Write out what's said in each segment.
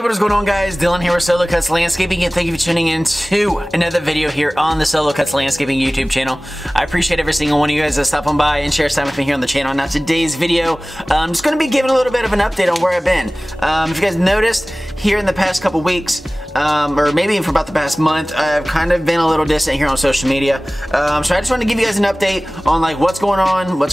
Hey, what is going on guys? Dylan here with Solo Cuts Landscaping and thank you for tuning in to another video here on the Solo Cuts Landscaping YouTube channel. I appreciate every single one of you guys that stop on by and share time with me here on the channel. Now today's video, I'm um, just going to be giving a little bit of an update on where I've been. Um, if you guys noticed, here in the past couple weeks, um, or maybe even for about the past month, I've kind of been a little distant here on social media. Um, so I just wanted to give you guys an update on like what's going on, what's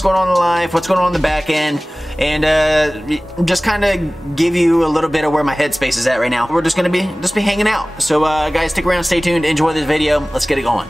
going on in life, what's going on in the back end, and uh, just kind of give you a little bit of where my headspace is at right now. We're just gonna be just be hanging out. So uh, guys, stick around, stay tuned, enjoy this video. Let's get it going.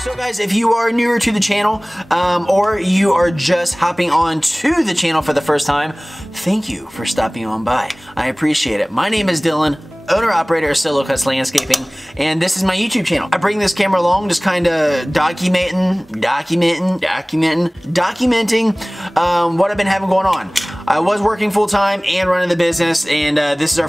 So, guys, if you are newer to the channel um, or you are just hopping on to the channel for the first time, thank you for stopping on by. I appreciate it. My name is Dylan, owner-operator of Solo Cuts Landscaping, and this is my YouTube channel. I bring this camera along just kind of documenting, documenting, documenting, documenting um, what I've been having going on. I was working full-time and running the business, and uh, this is our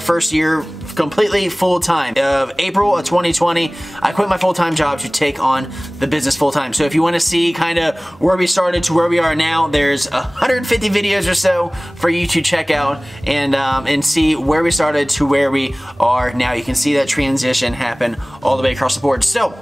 first year completely full-time. Of April of 2020, I quit my full-time job to take on the business full-time. So if you want to see kind of where we started to where we are now, there's 150 videos or so for you to check out and, um, and see where we started to where we are now. You can see that transition happen all the way across the board. So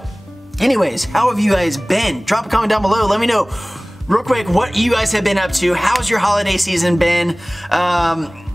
anyways, how have you guys been? Drop a comment down below. Let me know real quick what you guys have been up to. How's your holiday season been? Um,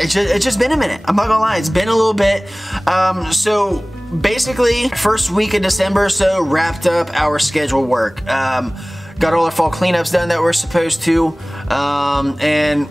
it's just, it's just been a minute. I'm not gonna lie, it's been a little bit. Um, so basically, first week of December so wrapped up our schedule work. Um, got all our fall cleanups done that we're supposed to, um, and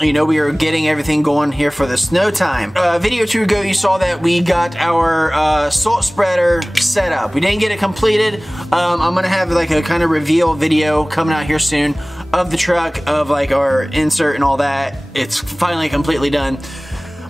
you know, we are getting everything going here for the snow time. Uh, video two ago, you saw that we got our uh, salt spreader set up. We didn't get it completed. Um, I'm gonna have like a kind of reveal video coming out here soon of the truck, of like our insert and all that. It's finally completely done.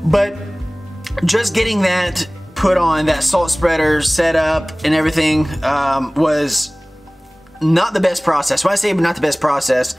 But just getting that put on, that salt spreader set up and everything um, was not the best process. When I say not the best process,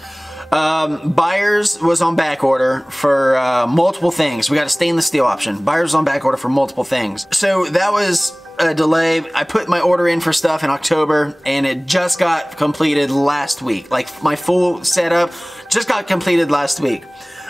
um, Buyers was on back order for uh, multiple things. We got a stainless steel option. Buyers on back order for multiple things. So that was a delay. I put my order in for stuff in October and it just got completed last week. Like my full setup just got completed last week.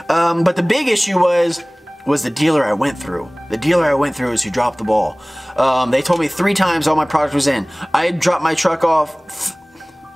Um, but the big issue was was the dealer I went through. The dealer I went through is who dropped the ball. Um, they told me three times all my product was in. I dropped my truck off.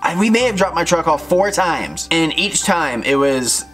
I, we may have dropped my truck off four times, and each time it was.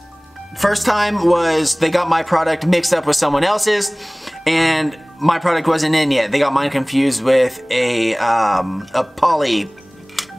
First time was they got my product mixed up with someone else's, and my product wasn't in yet. They got mine confused with a, um, a poly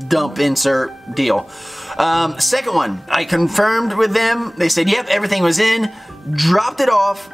dump insert deal. Um, second one, I confirmed with them. They said, yep, everything was in. Dropped it off.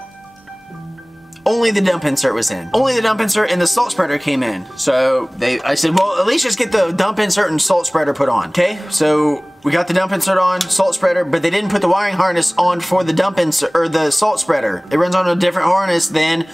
Only the dump insert was in. Only the dump insert and the salt spreader came in. So they, I said, well, at least just get the dump insert and salt spreader put on. Okay, so we got the dump insert on, salt spreader, but they didn't put the wiring harness on for the dump insert, or the salt spreader. It runs on a different harness than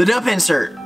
the dump insert.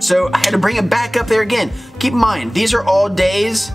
So I had to bring it back up there again. Keep in mind, these are all days,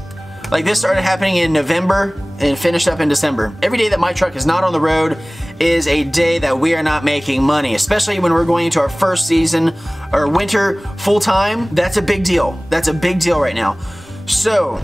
like this started happening in November and finished up in December. Every day that my truck is not on the road is a day that we are not making money, especially when we're going into our first season or winter full time. That's a big deal. That's a big deal right now. So,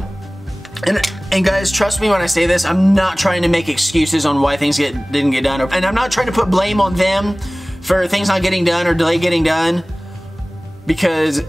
and and guys, trust me when I say this, I'm not trying to make excuses on why things get didn't get done. And I'm not trying to put blame on them for things not getting done or delay getting done because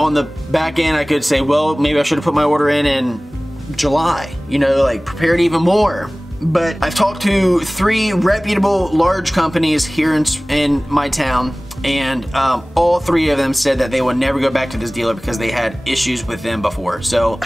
on the back end I could say, well, maybe I should have put my order in in July, you know, like prepared even more. But I've talked to three reputable large companies here in, in my town and um, all three of them said that they would never go back to this dealer because they had issues with them before. So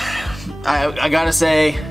I, I gotta say,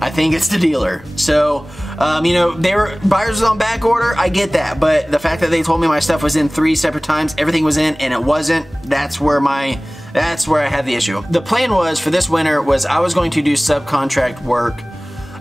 I think it's the dealer. So um, you know, they were buyers was on back order. I get that, but the fact that they told me my stuff was in three separate times, everything was in, and it wasn't. That's where my that's where I had the issue. The plan was for this winter was I was going to do subcontract work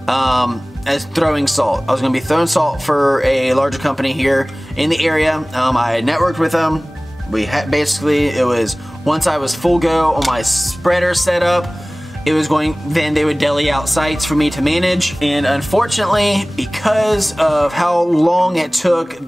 um, as throwing salt. I was going to be throwing salt for a larger company here in the area. Um, I networked with them. We had basically it was once I was full go on my spreader setup it was going, then they would deli out sites for me to manage. And unfortunately, because of how long it took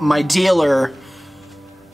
my dealer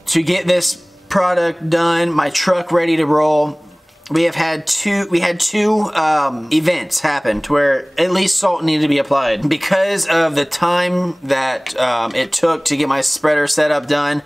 to get this product done, my truck ready to roll. We have had two, we had two um, events happen to where at least salt needed to be applied. Because of the time that um, it took to get my spreader setup done,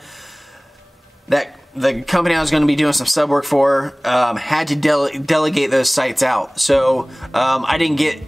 that the company I was going to be doing some sub work for um, had to dele delegate those sites out. So um, I didn't get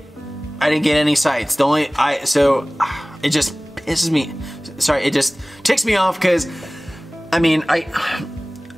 I didn't get any sites. The only I so it just pisses me. Sorry, it just ticks me off because I mean I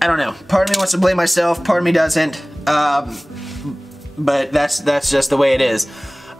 I don't know. Part of me wants to blame myself. Part of me doesn't. Um, but that's that's just the way it is.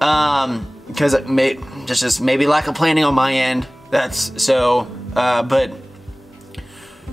Um, because it may just just maybe lack of planning on my end. That's so. Uh, but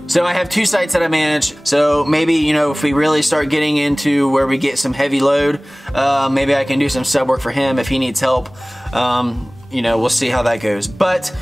so I have two sites that I manage. So maybe, you know, if we really start getting into where we get some heavy load, uh, maybe I can do some sub work for him if he needs help. Um, you know, we'll see how that goes. But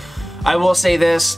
I will say this,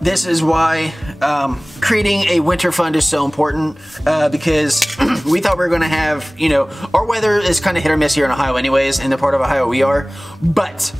this is why um, creating a winter fund is so important uh, because we thought we were going to have, you know, our weather is kind of hit or miss here in Ohio anyways, in the part of Ohio we are, but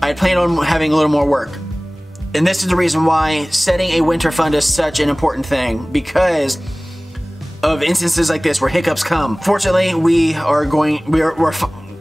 I plan on having a little more work. And this is the reason why setting a winter fund is such an important thing because of instances like this where hiccups come. Fortunately, we are going, we are, we're,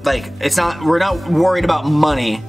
like, it's not, we're not worried about money.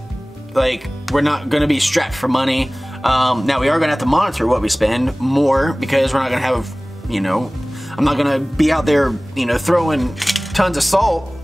Like, we're not gonna be strapped for money. Um, now, we are gonna have to monitor what we spend more because we're not gonna have, you know, I'm not gonna be out there, you know, throwing tons of salt,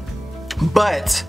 but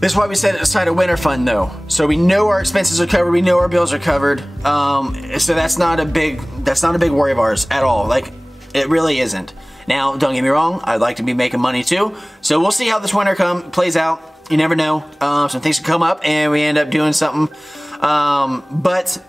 this is why we set aside a winter fund though. So we know our expenses are covered, we know our bills are covered. Um, so that's not a big that's not a big worry of ours at all. Like it really isn't. Now, don't get me wrong, I'd like to be making money too. So we'll see how this winter come plays out. You never know. Um, some things can come up and we end up doing something. Um, but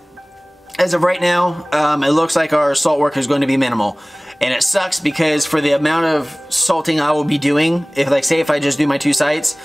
as of right now, um, it looks like our salt work is going to be minimal. And it sucks because for the amount of salting I will be doing, if like say if I just do my two sites,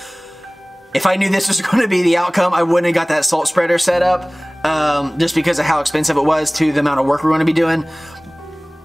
if I knew this was going to be the outcome, I wouldn't have got that salt spreader set up um, just because of how expensive it was to the amount of work we're going to be doing.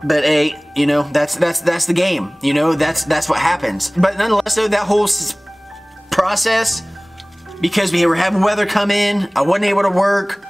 But hey, you know, that's that's that's the game. You know, that's that's what happens. But nonetheless, though, that whole process, because we were having weather come in, I wasn't able to work.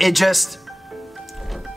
It just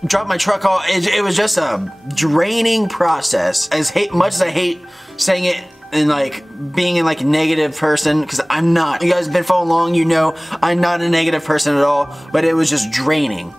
dropped my truck off. It, it was just a draining process. As hate, much as I hate saying it and like being in like a negative person because I'm not. You guys have been following along, you know I'm not a negative person at all, but it was just draining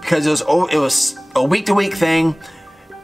because it was oh, it was a week to week thing.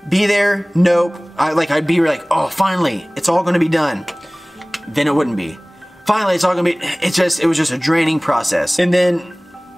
Be there, nope. I like I'd be like, oh, finally, it's all gonna be done. Then it wouldn't be. Finally, it's all gonna be. It's just it was just a draining process, and then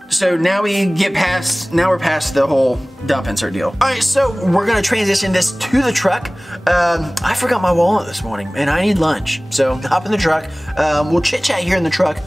so now we get past, now we're past the whole dump insert deal. All right, so we're gonna transition this to the truck. Um, I forgot my wallet this morning and I need lunch. So hop in the truck. Um, we'll chit chat here in the truck.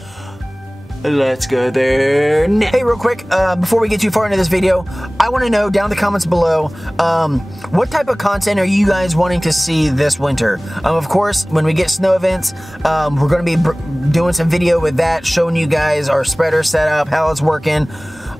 Let's go there. Hey, real quick, uh, before we get too far into this video, I want to know down in the comments below, um, what type of content are you guys wanting to see this winter? Um, of course, when we get snow events, um, we're going to be doing some video with that, showing you guys our spreader setup, how it's working,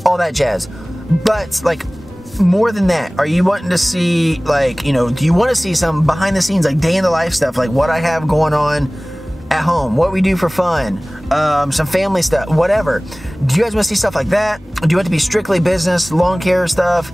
all that jazz. But, like, more than that, are you wanting to see, like, you know, do you want to see some behind the scenes, like day in the life stuff, like what I have going on at home, what we do for fun, um, some family stuff, whatever. Do you guys want to see stuff like that? Do you want to be strictly business, lawn care stuff?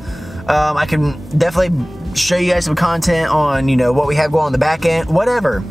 Um, I can definitely show you guys some content on, you know, what we have going on the back end, whatever.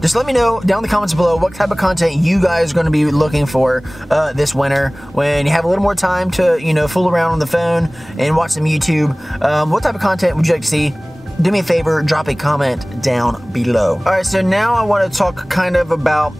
Just let me know down in the comments below what type of content you guys are going to be looking for uh, this winter when you have a little more time to, you know, fool around on the phone and watch some YouTube. Um, what type of content would you like to see? do me a favor, drop a comment down below. All right, so now I want to talk kind of about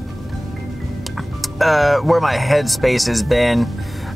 uh, where my headspace has been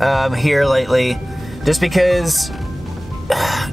um, here lately, just because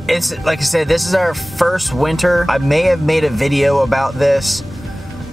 it's like I said, this is our first winter. I may have made a video about this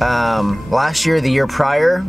um, last year, the year prior,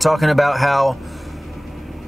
talking about how,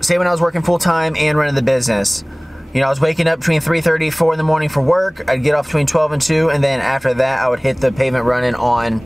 say, when I was working full time and running the business. You know, I was waking up between 3.30 4 in the morning for work. I'd get off between 12 and 2, and then after that, I would hit the pavement running on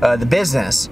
uh, the business.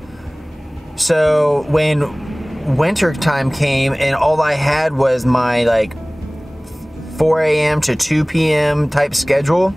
So when winter time came and all I had was my like 4 a.m. to 2 p.m. type schedule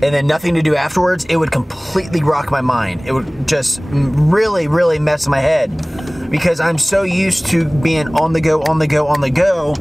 and then nothing to do afterwards, it would completely rock my mind. It would just really, really mess my head. because I'm so used to being on the go, on the go, on the go,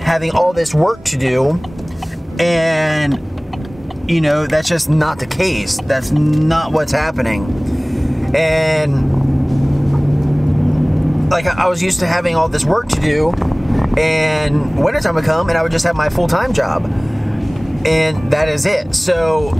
having all this work to do, and you know, that's just not the case. That's not what's happening. And like I was used to having all this work to do, and wintertime would come and I would just have my full-time job. And that is it. So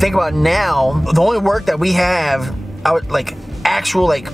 think about now, the only work that we have, like actual like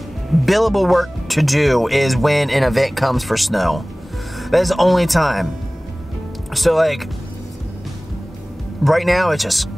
billable work to do is when an event comes for snow. That is the only time. So like right now it's just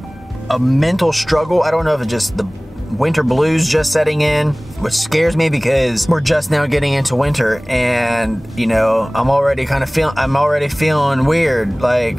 a mental struggle. I don't know if it's just the winter blues just setting in, which scares me because we're just now getting into winter and you know, I'm already kind of feeling I'm already feeling weird, like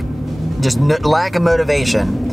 just lack of motivation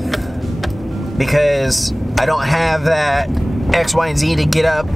because I don't have that X, Y, and Z to get up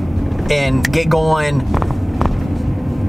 and get going.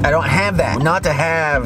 I don't have that. Not to have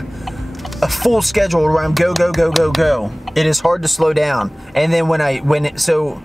a full schedule where I'm go, go, go, go, go. It is hard to slow down. And then when I, when it, so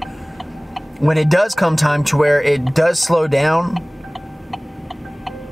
when it does come time to where it does slow down,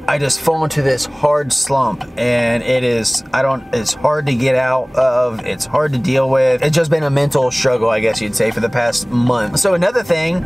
I just fall into this hard slump and it is, I don't, it's hard to get out of, it's hard to deal with. It's just been a mental struggle, I guess you'd say, for the past month. So another thing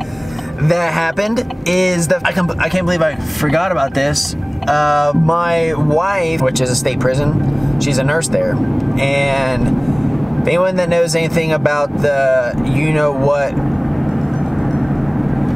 that happened is that I, can, I can't believe I forgot about this. Uh, my wife, which is a state prison, she's a nurse there. And anyone that knows anything about the you know what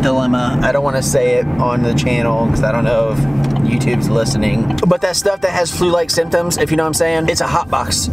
dilemma, I don't want to say it on the channel because I don't know if YouTube's listening. But that stuff that has flu-like symptoms, if you know what I'm saying, it's a hot box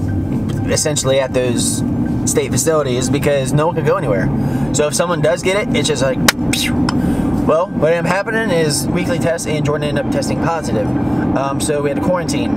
essentially at those state facilities because no one can go anywhere. So if someone does get it, it's just like, well, what ended up happening is weekly tests and Jordan ended up testing positive. Um, so we had to quarantine.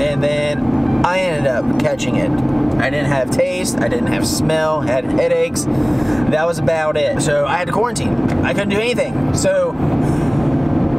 And then I ended up catching it. I didn't have taste, I didn't have smell, had headaches. That was about it. So I had to quarantine. I couldn't do anything. So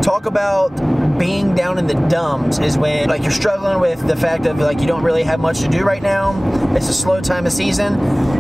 talk about being down in the dumps is when like you're struggling with the fact of like you don't really have much to do right now. It's a slow time of season.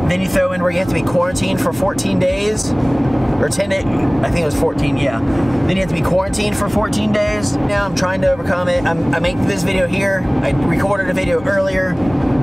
Then you throw in where you have to be quarantined for 14 days or 10 days. I think it was 14, yeah. Then you have to be quarantined for 14 days. Now I'm trying to overcome it. I'm, I make this video here. I recorded a video earlier.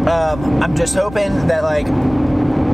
Um, I'm just hoping that like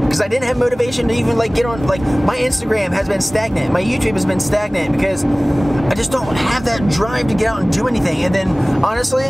because I didn't have motivation to even like get on like my Instagram has been stagnant my YouTube has been stagnant because I just don't have that drive to get out and do anything and then honestly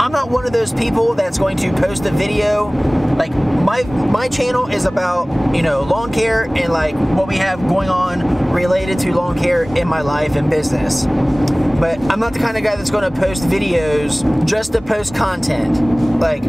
I'm not one of those people that's going to post a video like my my channel is about you know lawn care and like what we have going on related to lawn care in my life and business but I'm not the kind of guy that's going to post videos just to post content like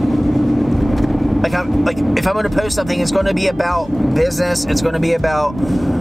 like I'm like if I'm going to post something, it's going to be about business. It's going to be about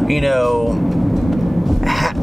you know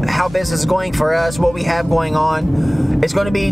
how business is going for us, what we have going on. It's going to be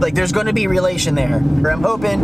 like there's going to be relation there. I'm hoping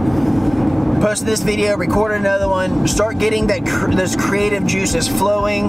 post this video, record another one, start getting that cr those creative juices flowing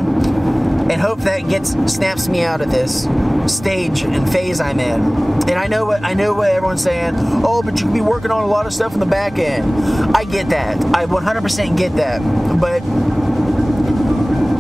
and hope that gets snaps me out of this stage and phase I'm in. And I know what I know what everyone's saying. Oh, but you can be working on a lot of stuff in the back end. I get that. I 100% get that. But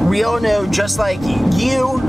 we all know, just like you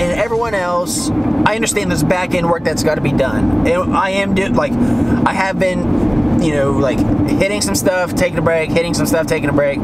and everyone else, I understand this back end work that's got to be done. And I am do like I have been, you know, like hitting some stuff, taking a break, hitting some stuff, taking a break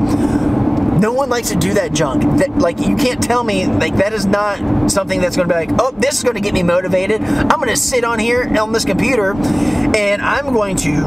no one likes to do that junk. That like you can't tell me like that is not something that's going to be like, oh, this is going to get me motivated. I'm going to sit on here on this computer, and I'm going to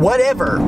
whatever.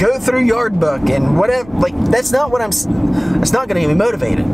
go through Yardbook and whatever like that's not what I'm it's not gonna get me motivated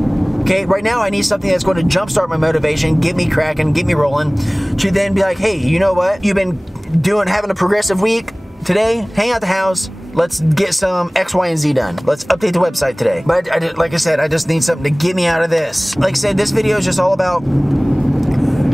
okay right now I need something that's going to jumpstart my motivation get me cracking get me rolling to then be like hey you know what you've been doing having a progressive week today hang out the house let's get some X, Y, and Z done. Let's update the website today. But I, like I said, I just need something to get me out of this. Like I said, this video is just all about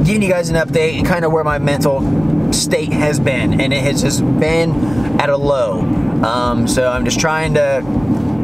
giving you guys an update and kind of where my mental state has been. And it has just been at a low. Um, so I'm just trying to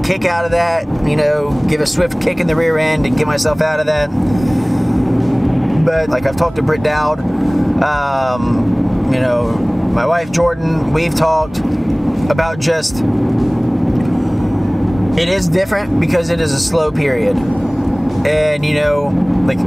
kick out of that, you know, give a swift kick in the rear end and get myself out of that. But like I've talked to Britt Dowd, um, you know, my wife Jordan, we've talked about just it is different because it is a slow period. And you know, like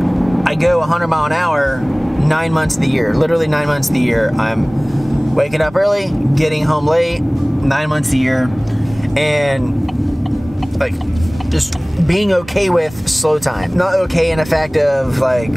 I go 100 mile an hour nine months of the year. Literally nine months of the year. I'm waking up early, getting home late, nine months the year, and like just being okay with slow time. Not okay in the fact of like,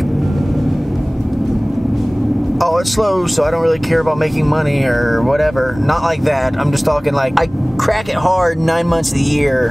oh, it's slow, so I don't really care about making money or whatever. Not like that. I'm just talking like I crack it hard nine months of the year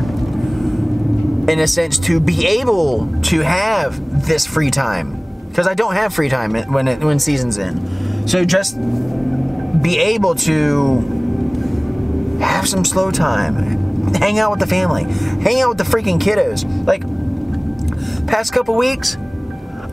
in a sense to be able to have this free time because I don't have free time when it, when season's in. So just be able to have some slow time, hang out with the family, hang out with the freaking kiddos. Like past couple weeks,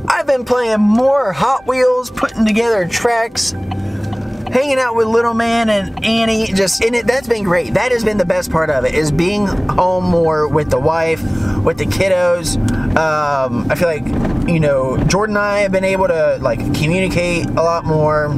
I've been playing more Hot Wheels, putting together tracks, hanging out with little man and Annie. Just in it, that's been great. That has been the best part of it is being home more with the wife, with the kiddos. Um, I feel like you know Jordan and I have been able to like communicate a lot more,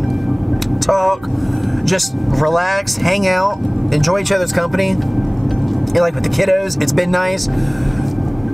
talk, just relax, hang out, enjoy each other's company. And like with the kiddos, it's been nice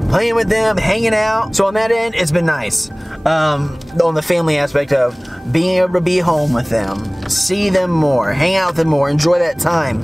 playing with them, hanging out. So on that end, it's been nice. Um, on the family aspect of being able to be home with them, see them more, hang out with them more, enjoy that time.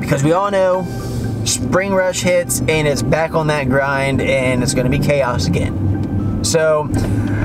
Because we all know spring rush hits and it's back on that grind and it's going to be chaos again. So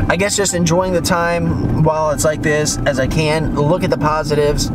I guess just enjoying the time while it's like this as I can, look at the positives,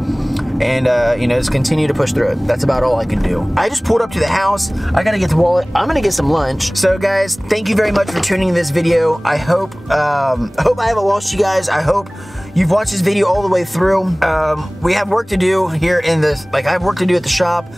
and uh, you know just continue to push through it. That's about all I can do. I just pulled up to the house. I gotta get the wallet. I'm gonna get some lunch. So guys thank you very much for tuning in this video. I hope um, I hope I haven't lost you guys. I hope you've watched this video all the way through. Um, we have work to do here in the like I have work to do at the shop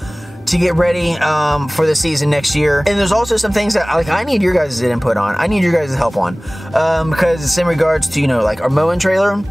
to get ready um, for the season next year. And there's also some things that like I need your guys' input on. I need your guys' help on. Um, because it's in regards to you know like our mowing trailer.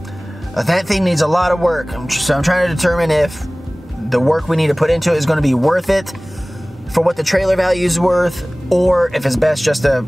Uh, that thing needs a lot of work. So I'm trying to determine if the work we need to put into it is going to be worth it for what the trailer value is worth, or if it's best just to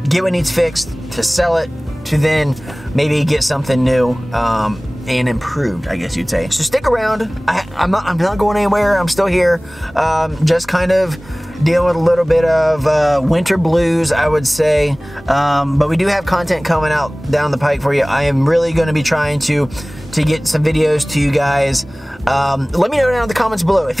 get what needs fixed, to sell it, to then maybe get something new. Um, and improved, I guess you'd say. So stick around. I, am not. I'm not going anywhere. I'm still here. Um, just kind of dealing with a little bit of uh, winter blues, I would say. Um, but we do have content coming out down the pike for you. I am really going to be trying to to get some videos to you guys. Um, let me know down in the comments below. If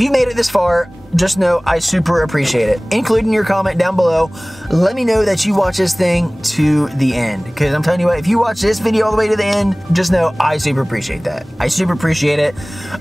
you made it this far, just know I super appreciate it. Including your comment down below. Let me know that you watch this thing to the end. Because I'm telling you what, if you watch this video all the way to the end, just know I super appreciate that. I super appreciate it.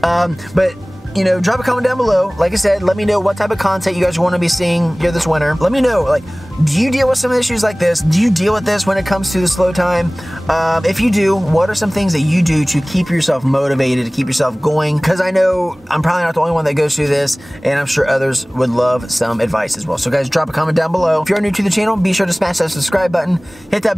Um, but you know, drop a comment down below. Like I said, let me know what type of content you guys want to be seeing here this winter. Let me know, like, do you deal with some issues like this? Do you deal with this when it comes to the slow time? Um, if you do, what are some things that you do to keep yourself motivated, to keep yourself going? Because I know I'm probably not the only one that goes through this, and I'm sure others would love some advice as well. So guys, drop a comment down below. If you're new to the channel, be sure to smash that subscribe button, hit that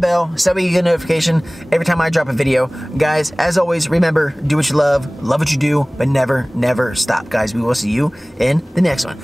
bell, so that way you get a notification every time I drop a video. Guys, as always, remember, do what you love, love what you do, but never, never stop. Guys, we will see you in the next one.